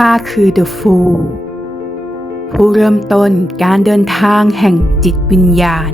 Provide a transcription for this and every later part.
ข้าคือเดอะฟูลผู้เริ่มต้นการเดินทางแห่งจิตวิญญาณ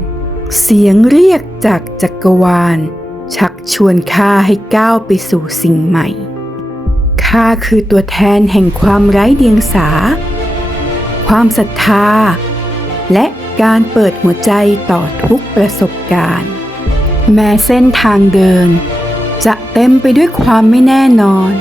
เสียงเรียกจากจักรวาล ชักชวนข้าให้ก้าวไปสู่สิ่งใหม่ข้าคือตัวแทนแห่งความไร้เดียงสา ความศรัทธา และการเปิดหัวใจต่อทุกประสบการณ์ แม้เส้นทางเดิน จะเต็มไปด้วยความไม่แน่นอน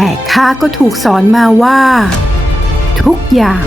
แต่ข้าก็ถูกสอนมาว่า ทุกอย่าง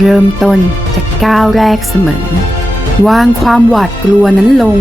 เริ่มต้นจากก้าวแรกเสมอ วางความหวาดกลัวนั้นลง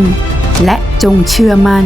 และจงเชื่อมัน่น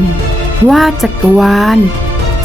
ว่าจักรวาล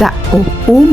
จะอบอุ้ม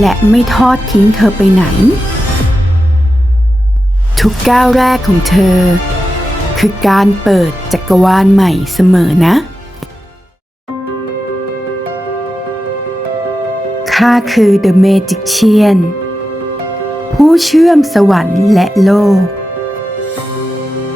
และไม่ทอดทิ้งเธอไปไหน ทุกก้าวแรกของเธอ คือการเปิดจักรวาลใหม่เสมอนะ ข้าคือ The Magician ผู้เชื่อมสวรรค์และโลก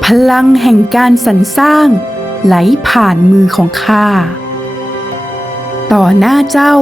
พลังแห่งการสรรสร้างไหลผ่านมือของข้า ต่อหน้าเจ้า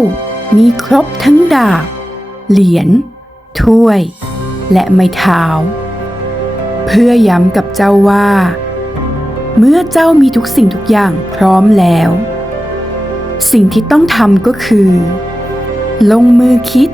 มีครบทั้งดาบ เหรียญ ถ้วย และไม้เท้า เพื่อย้ำกับเจ้าว่า เมื่อเจ้ามีทุกสิ่งทุกอย่างพร้อมแล้ว สิ่งที่ต้องทำก็คือ ลงมือคิด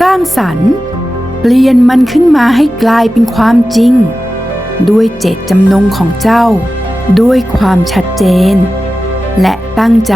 สร้างสรรค์ เปลี่ยนมันขึ้นมาให้กลายเป็นความจริง ด้วยเจตจำนงของเจ้า ด้วยความชัดเจน และตั้งใจ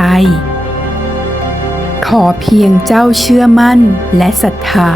ขอเพียงเจ้าเชื่อมั่นและศรัทธา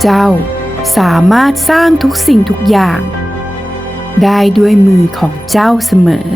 เจ้าสามารถสร้างทุกสิ่งทุกอย่าง ได้ด้วยมือของเจ้าเสมอ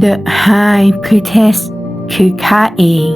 The High Priestess คือข้าเอง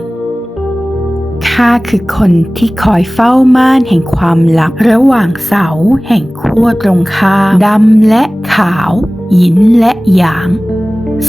ข้าคือคนที่คอยเฝ้าม่านแห่งความลับ ระหว่างเสาแห่งขั้วตรงข้ามดำและขาว หยินและหยาง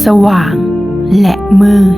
สว่างและมืด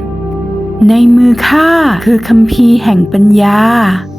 ในมือข้าคือคัมภีร์แห่งปัญญา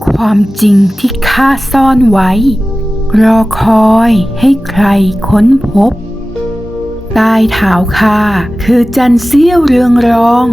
ความจริงที่ข้าซ่อนไว้ รอคอยให้ใครค้นพบ ใต้เท้าข้าคือจันเสี้ยวเรืองรอง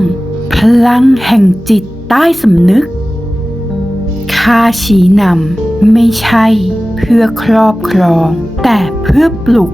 พลังแห่งจิตใต้สำนึกข้าชี้นำไม่ใช่เพื่อครอบครอง แต่เพื่อปลุก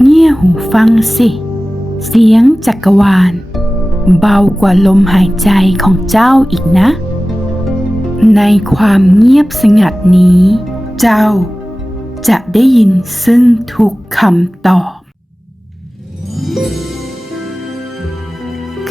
เงี่ยหูฟังสิ เสียงจักรวาล เบากว่าลมหายใจของเจ้าอีกนะ ในความเงียบสงัดนี้ เจ้าจะได้ยินซึ่งทุกคำตอบ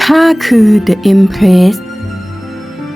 ข้าคือ The Empress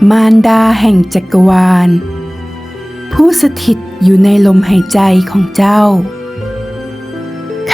มารดาแห่งจักรวาล ผู้สถิตอยู่ในลมหายใจของเจ้า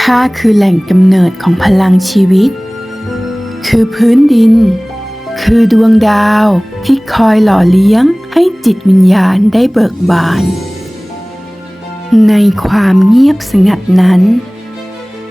ข้าคือแหล่งกำเนิดของพลังชีวิต คือพื้นดิน คือดวงดาวที่คอยหล่อเลี้ยงให้จิตวิญญาณได้เบิกบาน ในความเงียบสงัดนั้น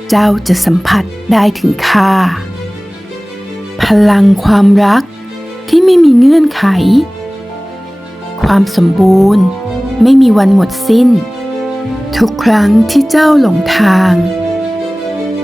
เจ้าจะสัมผัสได้ถึงค่า พลังความรักที่ไม่มีเงื่อนไข ความสมบูรณ์ไม่มีวันหมดสิ้น ทุกครั้งที่เจ้าหลงทาง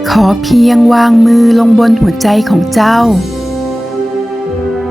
ขอเพียงวางมือลงบนหัวใจของเจ้า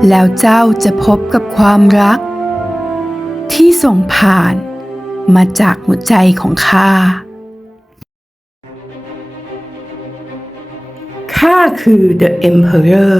แล้วเจ้าจะพบกับความรัก ที่ส่งผ่านมาจากหัวใจของข้า ข้าคือ The Emperor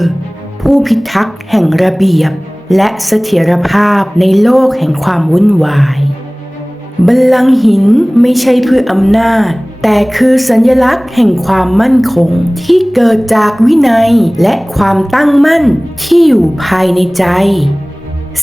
ผู้พิทักษ์แห่งระเบียบ และเสถียรภาพในโลกแห่งความวุ่นวาย บัลลังก์หินไม่ใช่เพื่ออำนาจ แต่คือสัญลักษณ์แห่งความมั่นคงที่เกิดจากวินัยและความตั้งมั่นที่อยู่ภายในใจ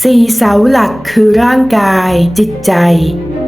สี่เสาหลักคือร่างกาย จิตใจ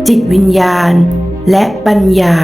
จิตวิญญาณ และปัญญา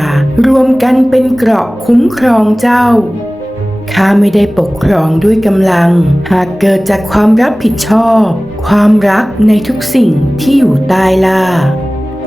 รวมกันเป็นเกราะคุ้มครองเจ้า ข้าไม่ได้ปกครองด้วยกำลัง หากเกิดจากความรับผิดชอบ ความรักในทุกสิ่งที่อยู่ใต้ล่า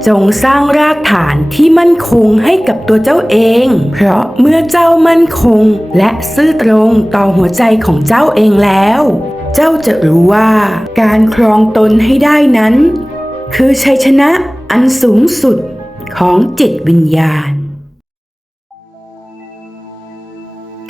จงสร้างรากฐานที่มั่นคงให้กับตัวเจ้าเอง เพราะเมื่อเจ้ามั่นคง และซื่อตรงต่อหัวใจของเจ้าเองแล้ว เจ้าจะรู้ว่าการครองตนให้ได้นั้น คือชัยชนะอันสูงสุดของจิตวิญญาณ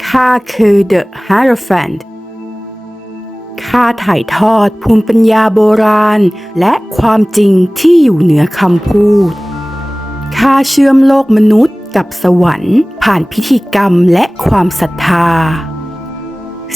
ข้าคือ The Hierophant ข้าถ่ายทอดภูมิปัญญาโบราณ และความจริงที่อยู่เหนือคำพูด ข้าเชื่อมโลกมนุษย์กับสวรรค์ ผ่านพิธีกรรมและความศรัทธา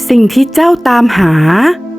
สิ่งที่เจ้าตามหา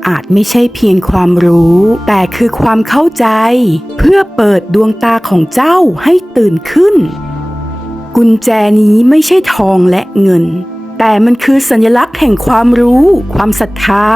อาจไม่ใช่เพียงความรู้ แต่คือความเข้าใจ เพื่อเปิดดวงตาของเจ้าให้ตื่นขึ้น กุญแจนี้ไม่ใช่ทองและเงิน แต่มันคือสัญลักษณ์แห่งความรู้ ความศรัทธา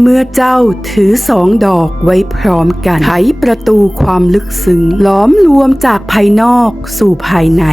เมื่อเจ้าถือสองดอกไว้พร้อมกันไขประตูความลึกซึ้งล้อมรวมจากภายนอกสู่ภายใน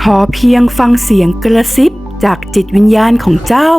ขอเพียงฟังเสียงกระซิบจากจิตวิญญาณของเจ้า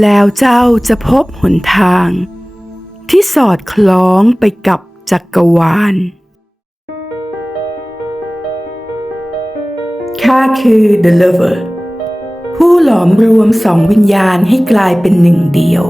แล้วเจ้าจะพบหนทาง ที่สอดคล้องไปกับจักรวาล ข้าคือ The Lover ผู้หลอมรวมสองวิญญาณให้กลายเป็นหนึ่งเดียว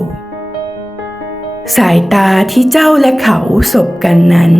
สายตาที่เจ้าและเขาสบกันนั้น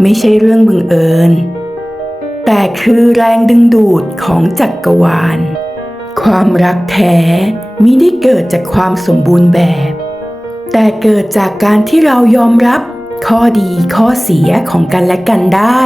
ไม่ใช่เรื่องบังเอิญ แต่คือแรงดึงดูดของจักรวาล ความรักแท้มิได้เกิดจากความสมบูรณ์แบบ แต่เกิดจากการที่เรายอมรับข้อดีข้อเสียของกันและกันได้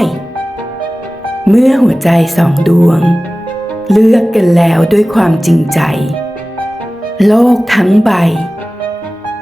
เมื่อหัวใจสองดวง เลือกกันแล้วด้วยความจริงใจ โลกทั้งใบ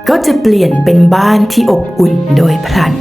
ก็จะเปลี่ยนเป็นบ้านที่อบอุ่นโดยพลัน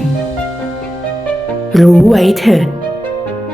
รู้ไว้เถิด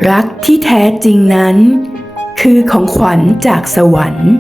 รักที่แท้จริงนั้น คือของขวัญจากสวรรค์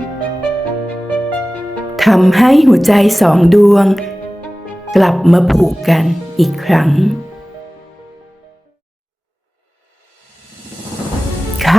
ทำให้หัวใจสองดวง กลับมาผูกกันอีกครั้ง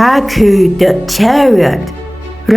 ข้าคือ The Chariot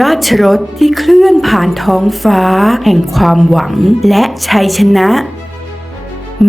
ราชรถที่เคลื่อนผ่านท้องฟ้า แห่งความหวังและชัยชนะ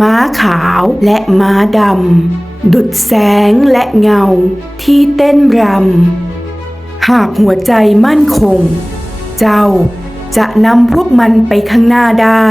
ม้าขาวและม้าดำ ดุดแสงและเงาที่เต้นรำ หากหัวใจมั่นคง เจ้าจะนำพวกมันไปข้างหน้าได้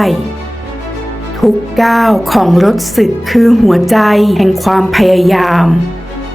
ทุกก้าวของรถศึกคือหัวใจแห่งความพยายาม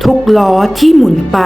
ทุกล้อที่หมุนไป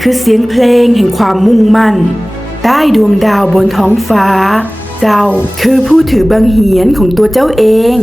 คือเสียงเพลงแห่งความมุ่งมั่น ใต้ดวงดาวบนท้องฟ้า เจ้าคือผู้ถือบังเหียนของตัวเจ้าเอง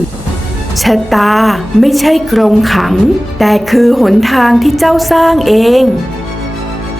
ชะตาไม่ใช่กรงขัง แต่คือหนทางที่เจ้าสร้างเอง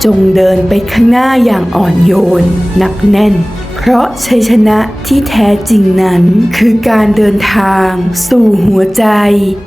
จงเดินไปข้างหน้าอย่างอ่อนโยนหนักแน่น เพราะชัยชนะที่แท้จริงนั้นคือการเดินทางสู่หัวใจ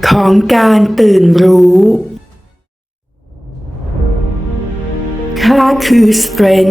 ของการตื่นรู้ ข้าคือสเตรน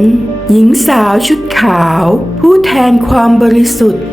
หญิงสาวชุดขาว ผู้แทนความบริสุทธิ์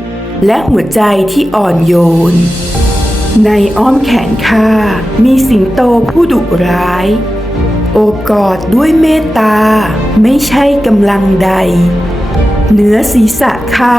และหัวใจที่อ่อนโยน ในอ้อมแขนข้ามีสิงโตผู้ดุร้าย โอบกอดด้วยเมตตา ไม่ใช่กำลังใด เหนือศีรษะข้า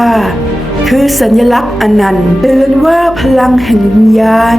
คือสัญลักษณ์อนันต์เตือนว่าพลังแห่งวิญญาณ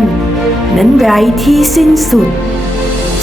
นั้นไร้ที่สิ้นสุด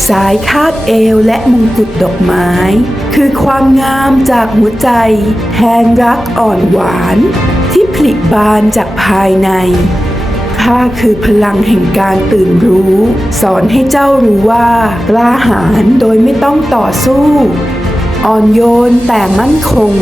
สายคาดเอวและมงกุฎดอกไม้ คือความงามจากหัวใจแทนรักอ่อนหวาน ที่ผลิบานจากภายในข้าคือพลังแห่งการตื่นรู้ สอนให้เจ้ารู้ว่ากล้าหาญโดยไม่ต้องต่อสู้ อ่อนโยนแต่มั่นคง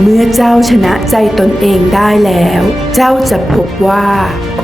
เมื่อเจ้าชนะใจตนเองได้แล้ว เจ้าจะพบว่า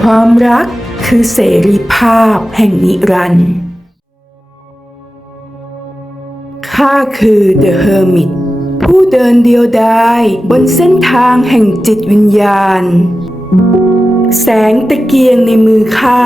ความรักคือเสรีภาพแห่งนิรันดร์ ข้าคือ The Hermit ผู้เดินเดียวดายบนเส้นทางแห่งจิตวิญญาณ แสงตะเกียงในมือข้า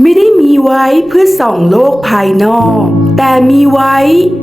ไม่ได้มีไว้เพื่อส่องโลกภายนอก แต่มีไว้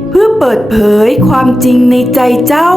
เพื่อเปิดเผยความจริงในใจเจ้า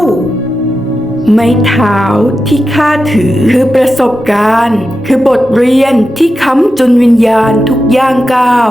ไม้เท้าที่ข้าถือคือประสบการณ์ คือบทเรียนที่ค้ำจุนวิญญาณทุกย่างก้าว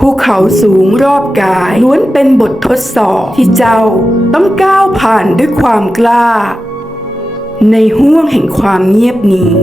ภูเขาสูงรอบกายล้วนเป็นบททดสอบที่เจ้าต้องก้าวผ่านด้วยความกล้า ในห้วงแห่งความเงียบนี้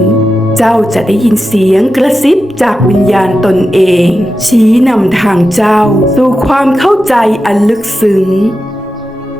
เจ้าจะได้ยินเสียงกระซิบจากวิญญาณตนเอง ชี้นำทางเจ้าสู่ความเข้าใจอันลึกซึ้ง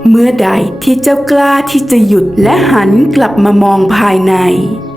เมื่อใดที่เจ้ากล้าที่จะหยุดและหันกลับมามองภายใน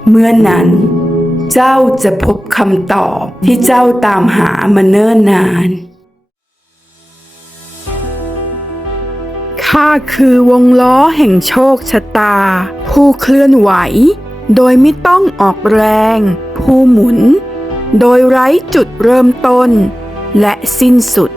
เมื่อนั้น เจ้าจะพบคำตอบที่เจ้าตามหามาเนิ่นนาน ข้าคือวงล้อแห่งโชคชะตา ผู้เคลื่อนไหว โดยไม่ต้องออกแรง ผู้หมุน โดยไร้จุดเริ่มต้น และสิ้นสุด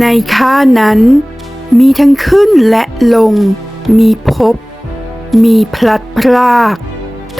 ในข้านั้น มีทั้งขึ้นและลง มีพบ มีพลัดพราก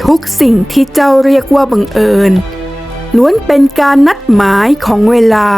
ทุกสิ่งที่เจ้าเรียกว่าบังเอิญล้วนเป็นการนัดหมายของเวลา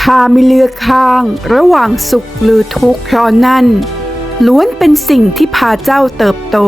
ข้าไม่เลือกข้างระหว่างสุขหรือทุกข์เพราะนั่น ล้วนเป็นสิ่งที่พาเจ้าเติบโต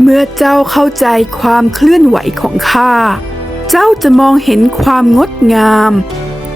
เมื่อเจ้าเข้าใจความเคลื่อนไหวของข้า เจ้าจะมองเห็นความงดงาม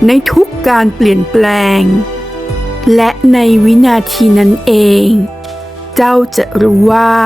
ในทุกการเปลี่ยนแปลง และในวินาทีนั้นเอง เจ้าจะรู้ว่า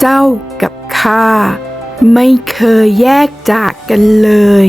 เจ้ากับข้าไม่เคยแยกจากกันเลย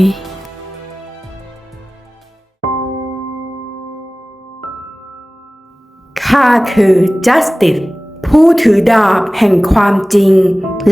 าคือ Justice ผู้ถือดาบแห่งความจริง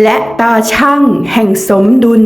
และตาช่างแห่งสมดุล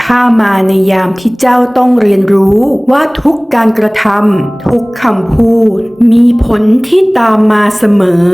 ข้ามาในยามที่เจ้าต้องเรียนรู้ว่าทุกการกระทำทุกคำพูด มีผลที่ตามมาเสมอ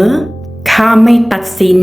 ข้าไม่ตัดสิน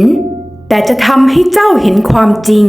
แต่จะทำให้เจ้าเห็นความจริง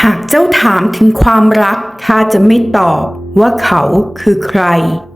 หากเจ้าถามถึงความรักข้าจะไม่ตอบว่าเขาคือใคร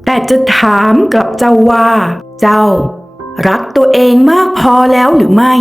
แต่จะถามกลับเจ้าว่า เจ้า รักตัวเองมากพอแล้วหรือไม่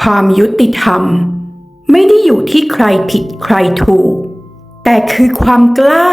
ความยุติธรรม ไม่ได้อยู่ที่ใครผิดใครถูก แต่คือความกล้า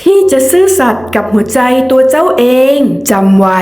ที่จะซื่อสัตย์กับหัวใจตัวเจ้าเองจำไว้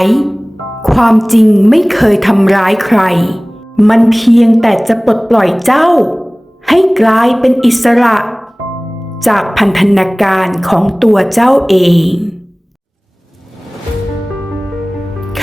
ความจริงไม่เคยทำร้ายใคร มันเพียงแต่จะปลดปล่อยเจ้า ให้กลายเป็นอิสระ จากพันธนาการของตัวเจ้าเอง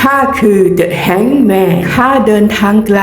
ข้าคือ The Hangman ข้าเดินทางไกล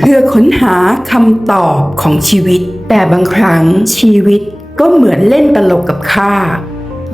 เพื่อค้นหาคำตอบของชีวิต แต่บางครั้งชีวิตก็เหมือนเล่นตลกกับข้า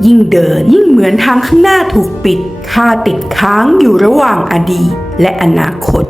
ยิ่งเดินยิ่งเหมือนทางข้างหน้าถูกปิด ข้าติดค้างอยู่ระหว่างอดีตและอนาคต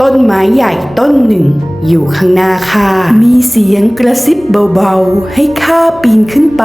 ต้นไม้ใหญ่ต้นหนึ่ง อยู่ข้างหน้าข้า มีเสียงกระซิบเบาๆ ให้ข้าปีนขึ้นไป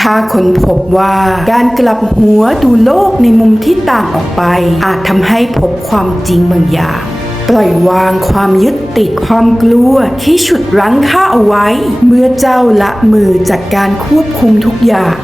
ข้าค้นพบว่าการกลับหัวดูโลกในมุมที่ต่างออกไป อาจทำให้พบความจริงบางอย่างปล่อยวางความยึดติดความกลัวที่ฉุดรั้งข้าเอาไว้ เมื่อเจ้าละมือจากการควบคุมทุกอย่าง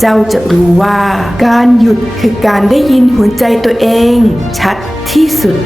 เจ้าจะรู้ว่า การหยุดคือการได้ยินหัวใจตัวเอง ชัดที่สุด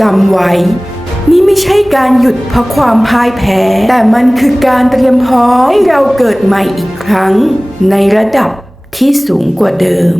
จำไว้ นี่ไม่ใช่การหยุดเพราะความพ่ายแพ้ แต่มันคือการเตรียมพร้อมให้เราเกิดใหม่อีกครั้ง ในระดับที่สูงกว่าเดิม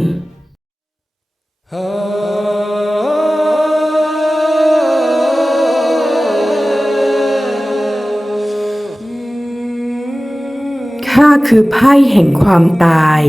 ข้าคือไพ่แห่งความตาย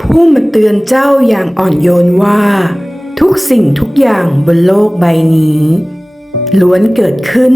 ผู้มาเตือนเจ้าอย่างอ่อนโยนว่า ทุกสิ่งทุกอย่างบนโลกใบนี้ ล้วนเกิดขึ้น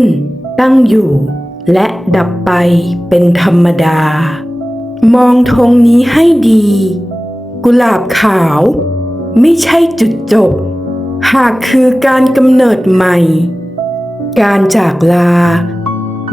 ตั้งอยู่ และดับไปเป็นธรรมดา มองธงนี้ให้ดี กุหลาบขาว ไม่ใช่จุดจบ หากคือการกำเนิดใหม่ การจากลา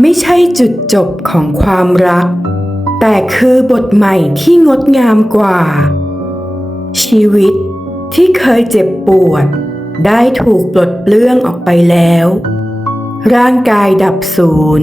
ไม่ใช่จุดจบของความรัก แต่คือบทใหม่ที่งดงามกว่า ชีวิตที่เคยเจ็บปวด ได้ถูกปลดเปลื้องออกไปแล้ว ร่างกายดับสูญ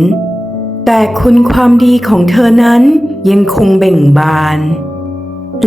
แต่คุณความดีของเธอนั้นยังคงเบ่งบาน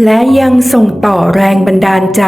และยังส่งต่อแรงบันดาลใจ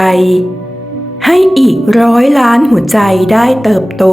ให้อีกร้อยล้านหัวใจได้เติบโต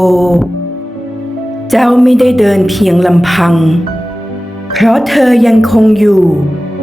เจ้าไม่ได้เดินเพียงลำพัง เพราะเธอยังคงอยู่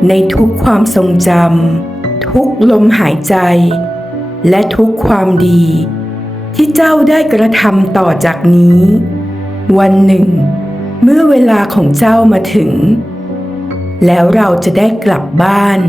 ในทุกความทรงจำทุกลมหายใจ และทุกความดี ที่เจ้าได้กระทำต่อจากนี้ วันหนึ่ง เมื่อเวลาของเจ้ามาถึง แล้วเราจะได้กลับบ้าน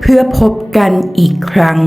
เพื่อพบกันอีกครั้ง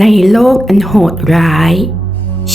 ในโลกอันโหดร้าย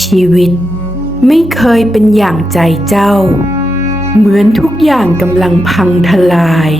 ชีวิตไม่เคยเป็นอย่างใจเจ้า เหมือนทุกอย่างกำลังพังทลาย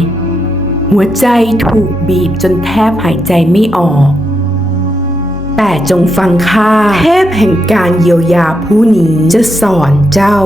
หัวใจถูกบีบจนแทบหายใจไม่ออก แต่จงฟังข้าเทพแห่งการเยียวยาผู้นี้จะสอนเจ้า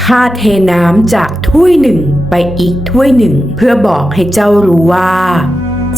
ข้าเทน้ำจากถ้วยหนึ่งไปอีกถ้วยหนึ่งเพื่อบอกให้เจ้ารู้ว่า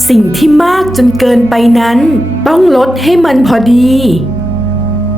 สิ่งที่มากจนเกินไปนั้น ต้องลดให้มันพอดี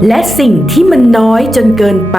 และสิ่งที่มันน้อยจนเกินไป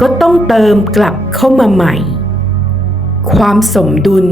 ก็ต้องเติมกลับเข้ามาใหม่ความสมดุล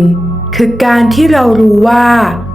คือการที่เรารู้ว่า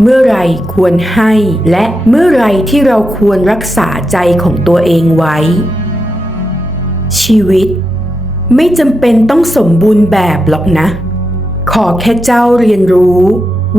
เมื่อไรควรให้ และเมื่อไรที่เราควรรักษาใจของตัวเองไว้ ชีวิต ไม่จำเป็นต้องสมบูรณ์แบบหรอกนะ ขอแค่เจ้าเรียนรู้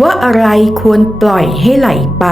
ว่าอะไรควรปล่อยให้ไหลไป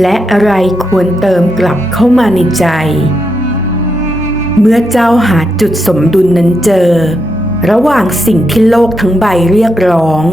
และอะไรควรเติมกลับเข้ามาในใจ เมื่อเจ้าหาจุดสมดุลนั้นเจอระหว่างสิ่งที่โลกทั้งใบเรียกร้อง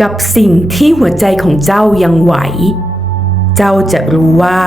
กับสิ่งที่หัวใจของเจ้ายังไหว เจ้าจะรู้ว่า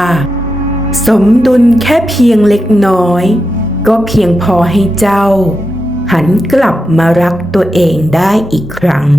สมดุลแค่เพียงเล็กน้อย ก็เพียงพอให้เจ้า หันกลับมารักตัวเองได้อีกครั้ง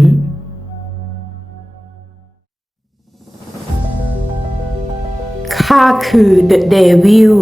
ข้าคือเดอะเดวิล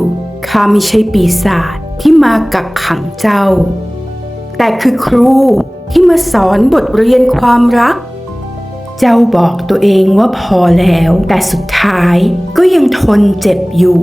ข้าไม่ใช่ปีศาจที่มากักขังเจ้า แต่คือครูที่มาสอนบทเรียนความรัก เจ้าบอกตัวเองว่าพอแล้ว แต่สุดท้ายก็ยังทนเจ็บอยู่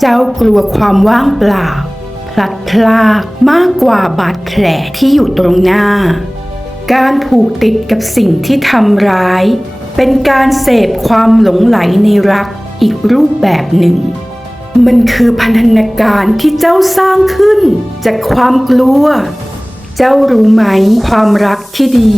เจ้ากลัวความว่างเปล่า พลัดพรากมากกว่าบาดแผลที่อยู่ตรงหน้า การผูกติดกับสิ่งที่ทำร้าย เป็นการเสพความหลงไหลในรักอีกรูปแบบหนึ่ง มันคือพันธนาการที่เจ้าสร้างขึ้นจากความกลัว เจ้ารู้ไหม ความรักที่ดี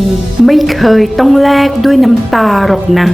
ไม่เคยต้องแลกด้วยน้ำตาหรอกนะ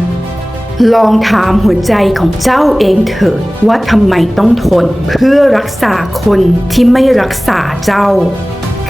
ลองถามหัวใจของเจ้าเองเถิดว่าทำไมต้องทน เพื่อรักษาคนที่ไม่รักษาเจ้า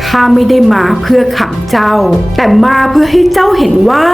ข้าไม่ได้มาเพื่อขังเจ้า แต่มาเพื่อให้เจ้าเห็นว่า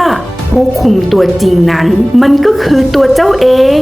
ผู้คุมตัวจริงนั้น มันก็คือตัวเจ้าเอง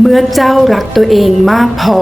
เมื่อเจ้ารักตัวเองมากพอ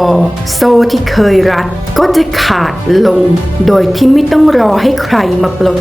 โซ่ที่เคยรัดก็จะขาดลง โดยที่ไม่ต้องรอให้ใครมาปลด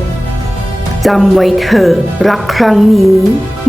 จำไว้เถอะรักครั้งนี้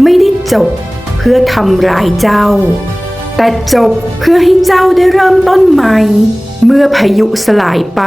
ไม่ได้จบเพื่อทำร้ายเจ้า แต่จบเพื่อให้เจ้าได้เริ่มต้นใหม่ เมื่อพายุสลายไป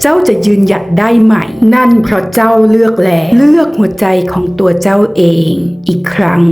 เจ้าจะยืนหยัดได้ใหม่ นั่นเพราะเจ้าเลือกแล้วเลือกหัวใจของตัวเจ้าเองอีกครั้ง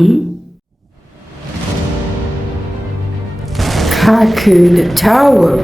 ข้าคือ The Tower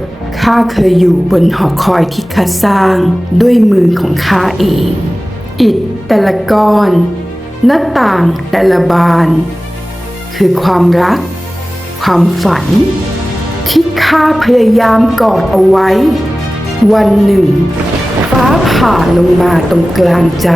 ข้าเคยอยู่บนหอคอยที่ข้าสร้างด้วยมือของข้าเอง อิฐแต่ละก้อน หน้าต่างแต่ละบาน คือความรัก ความฝัน ที่ข้าพยายามกอดเอาไว้ วันหนึ่ง ฟ้าผ่าลงมาตรงกลางใจ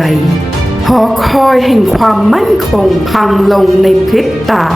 หอคอยแห่งความมั่นคงพังลงในพริบตา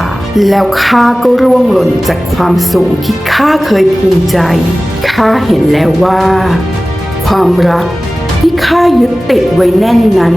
แล้วข้าก็ร่วงหล่นจากความสูงที่ข้าเคยภูมิใจข้าเห็นแล้วว่า ความรักที่ข้ายึดติดไว้แน่นนั้น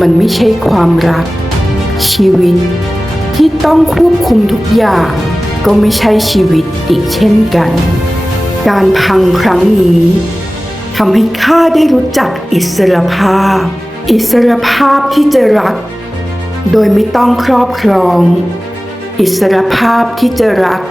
มันไม่ใช่ความรัก ชีวิตที่ต้องควบคุมทุกอย่าง ก็ไม่ใช่ชีวิตอีกเช่นกัน การพังครั้งนี้ทำให้ข้าได้รู้จักอิสรภาพ อิสรภาพที่จะรัก โดยไม่ต้องครอบครอง อิสรภาพที่จะรัก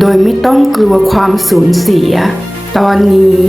โดยไม่ต้องกลัวความสูญเสีย ตอนนี้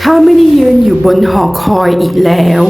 ข้าไม่ได้ยืนอยู่บนหอคอยอีกแล้ว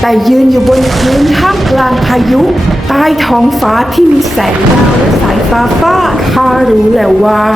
แต่ยืนอยู่บนพื้นท่ามกลางพายุ ใต้ท้องฟ้าที่มีแสงดาวและสายฟ้าฟาดข้ารู้แล้วว่า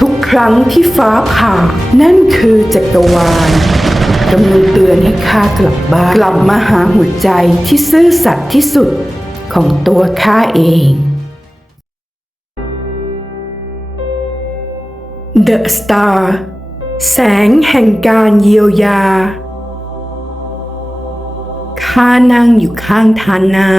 ทุกครั้งที่ฟ้าผ่านั่นคือจักรวาล กำลังเตือนให้ข้ากลับบ้านกลับมาหาหัวใจที่ซื่อสัตย์ที่สุดของตัวข้าเอง The Star แสงแห่งการเยียวยา ข้านั่งอยู่ข้างทานน้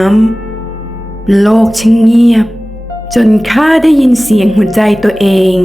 ำ โลกช่างเงียบ จนข้าได้ยินเสียงหัวใจตัวเอง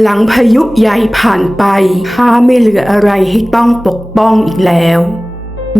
หลังพายุใหญ่ผ่านไปข้าไม่เหลืออะไรให้ต้องปกป้องอีกแล้ว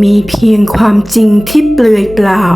มีเพียงความจริงที่เปลือยเปล่า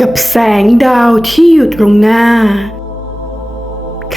กับแสงดาวที่อยู่ตรงหน้า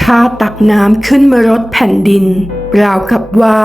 ข้าตักน้ำขึ้นมารดแผ่นดิน ราวกับว่า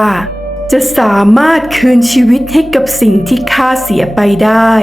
จะสามารถคืนชีวิตให้กับสิ่งที่ข้าเสียไปได้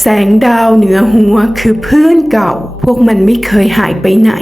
แสงดาวเหนือหัวคือเพื่อนเก่า พวกมันไม่เคยหายไปไหน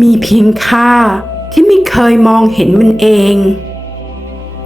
มีเพียงข้าที่ไม่เคยมองเห็นมันเอง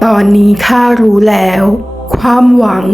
ตอนนี้ข้ารู้แล้ว ความหวัง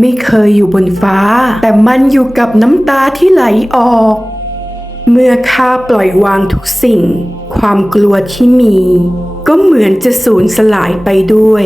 ไม่เคยอยู่บนฟ้า แต่มันอยู่กับน้ำตาที่ไหลออก เมื่อข้าปล่อยวางทุกสิ่ง ความกลัวที่มี ก็เหมือนจะสูญสลายไปด้วย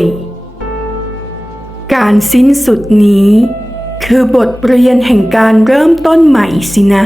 การสิ้นสุดนี้ คือบทเรียนแห่งการเริ่มต้นใหม่สินะ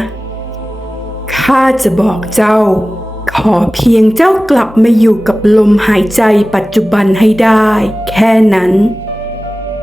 ข้าจะบอกเจ้า ขอเพียงเจ้ากลับมาอยู่กับลมหายใจปัจจุบันให้ได้ แค่นั้น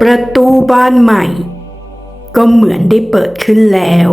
ประตูบ้านใหม่ ก็เหมือนได้เปิดขึ้นแล้ว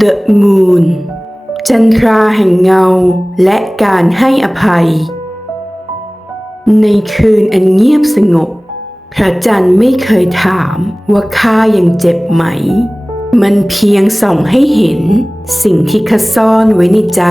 The Moon จันทราแห่งเงาและการให้อภัย ในคืนอันเงียบสงบ พระจันทร์ไม่เคยถามว่าข้ายังเจ็บไหม มันเพียงส่องให้เห็นสิ่งที่ข้าซ่อนไว้ในใจ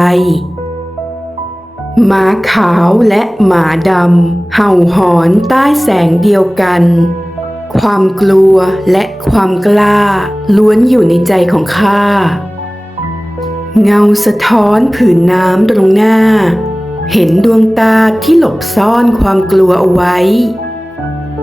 หมาขาวและหมาดำเห่าหอนใต้แสงเดียวกัน ความกลัวและความกล้าล้วนอยู่ในใจของข้า เงาสะท้อนผืนน้ำตรงหน้า เห็นดวงตาที่หลบซ่อนความกลัวเอาไว้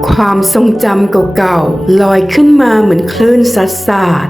ความทรงจำเก่าๆลอยขึ้นมาเหมือนคลื่นซัดสาด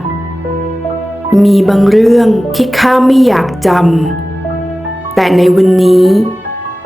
มีบางเรื่องที่ข้าไม่อยากจำ แต่ในวันนี้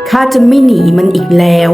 ข้าจะไม่หนีมันอีกแล้ว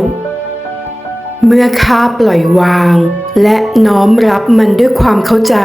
เมื่อข้าปล่อยวาง และน้อมรับมันด้วยความเข้าใจ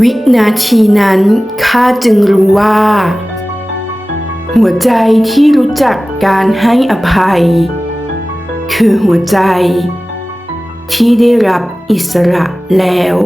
วินาทีนั้นข้าจึงรู้ว่า หัวใจที่รู้จักการให้อภัย คือหัวใจ ที่ได้รับอิสระแล้ว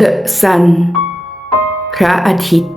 The Sun พระอาทิตย์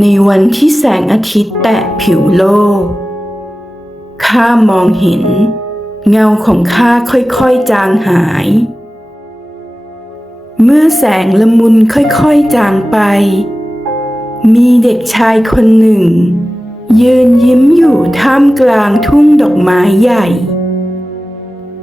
ในวันที่แสงอาทิตย์แตะผิวโลก ข้ามองเห็น เงาของข้าค่อยๆจางหาย เมื่อแสงละมุนค่อยๆจางไป มีเด็กชายคนหนึ่ง ยืนยิ้มอยู่ท่ามกลางทุ่งดอกไม้ใหญ่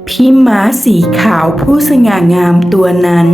พี่ม้าสีขาวผู้สง่างามตัวนั้น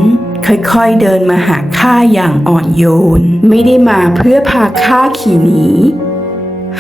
ค่อยๆเดินมาหาข้าอย่างอ่อนโยน ไม่ได้มาเพื่อพาข้าขี่หนี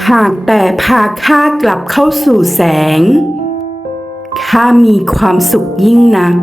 หากแต่พาข้ากลับเข้าสู่แสง ข้ามีความสุขยิ่งนัก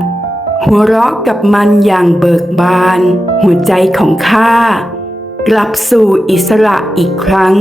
หัวเราะกับมันอย่างเบิกบาน หัวใจของข้ากลับสู่อิสระอีกครั้ง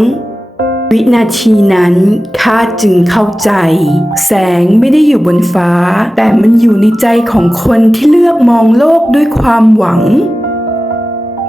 วินาทีนั้นข้าจึงเข้าใจ แสงไม่ได้อยู่บนฟ้า แต่มันอยู่ในใจของคนที่เลือกมองโลกด้วยความหวัง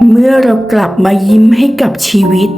เมื่อเรากลับมายิ้มให้กับชีวิต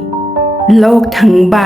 โลกทั้งใบ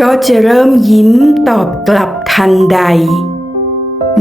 ก็จะเริ่มยิ้มตอบกลับทันใด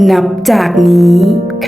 นับจากนี้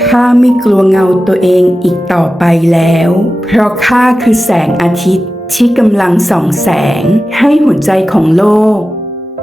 ข้าไม่กลัวเงาตัวเองอีกต่อไปแล้ว เพราะข้าคือแสงอาทิตย์ ที่กำลังส่องแสงให้หัวใจของโลก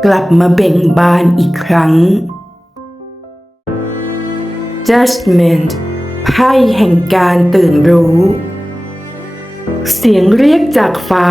กลับมาเบ่งบานอีกครั้ง Judgment ไพ่แห่งการตื่นรู้ เสียงเรียกจากฟ้า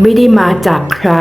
ไม่ได้มาจากใคร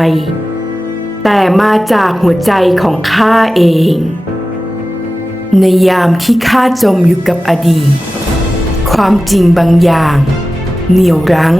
แต่มาจากหัวใจของข้าเอง ในยามที่ข้าจมอยู่กับอดีต ความจริงบางอย่าง เหนี่ยวรั้ง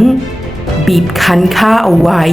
บีบคั้นข้าเอาไว้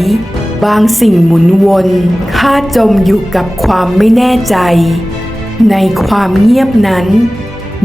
บางสิ่งหมุนวนข้าจมอยู่กับความไม่แน่ใจ ในความเงียบนั้น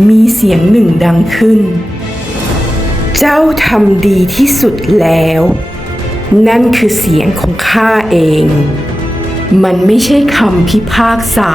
มีเสียงหนึ่งดังขึ้น เจ้าทำดีที่สุดแล้ว นั่นคือเสียงของข้าเอง มันไม่ใช่คำพิพากษา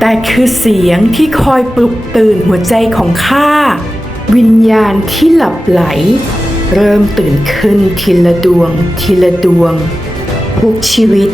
แต่คือเสียงที่คอยปลุกตื่นหัวใจของข้าวิญญาณที่หลับไหล เริ่มตื่นขึ้นทีละดวง ทีละดวง ทุกชีวิต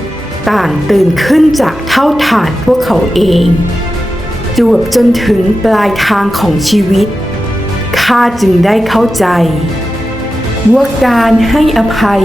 ต่างตื่นขึ้นจากเท่าฐานพวกเขาเอง จวบจนถึงปลายทางของชีวิต ข้าจึงได้เข้าใจว่าการให้อภัย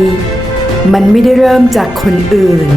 มันไม่ได้เริ่มจากคนอื่น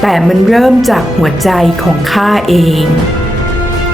แต่มันเริ่มจากหัวใจของข้าเอง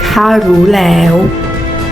ข้ารู้แล้ว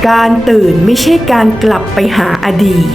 การตื่นไม่ใช่การกลับไปหาอดีต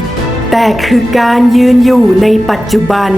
แต่คือการยืนอยู่ในปัจจุบัน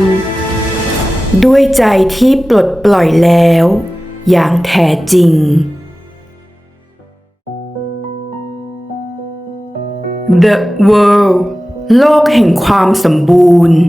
ด้วยใจที่ปลดปล่อยแล้ว อย่างแท้จริง The World โลกแห่งความสมบูรณ์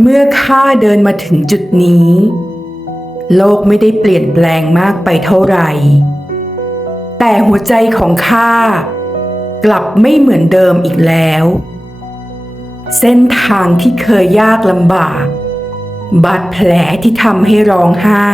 เมื่อข้าเดินมาถึงจุดนี้ โลกไม่ได้เปลี่ยนแปลงมากไปเท่าไหร่ แต่หัวใจของข้ากลับไม่เหมือนเดิมอีกแล้ว เส้นทางที่เคยยากลำบาก บาดแผลที่ทำให้ร้องไห้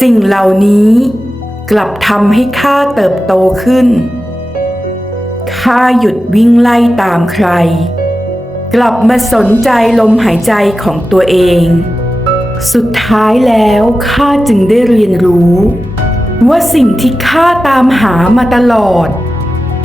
สิ่งเหล่านี้กลับทำให้ข้าเติบโตขึ้น ข้าหยุดวิ่งไล่ตามใคร กลับมาสนใจลมหายใจของตัวเอง สุดท้ายแล้วข้าจึงได้เรียนรู้ ว่าสิ่งที่ข้าตามหามาตลอด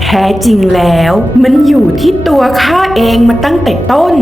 แท้จริงแล้วมันอยู่ที่ตัวข้าเองมาตั้งแต่ต้น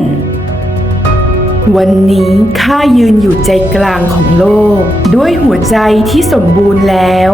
วันนี้ข้ายืนอยู่ใจกลางของโลก ด้วยหัวใจที่สมบูรณ์แล้ว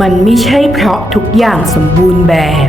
มันไม่ใช่เพราะทุกอย่างสมบูรณ์แบบ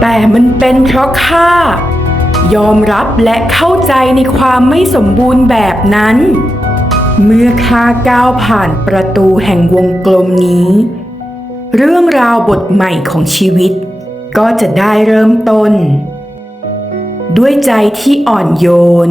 แต่มันเป็นเพราะข้ายอมรับและเข้าใจในความไม่สมบูรณ์แบบนั้น เมื่อข้าก้าวผ่านประตูแห่งวงกลมนี้ เรื่องราวบทใหม่ของชีวิต ก็จะได้เริ่มต้น ด้วยใจที่อ่อนโยน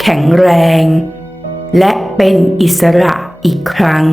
แข็งแรง และเป็นอิสระอีกครั้ง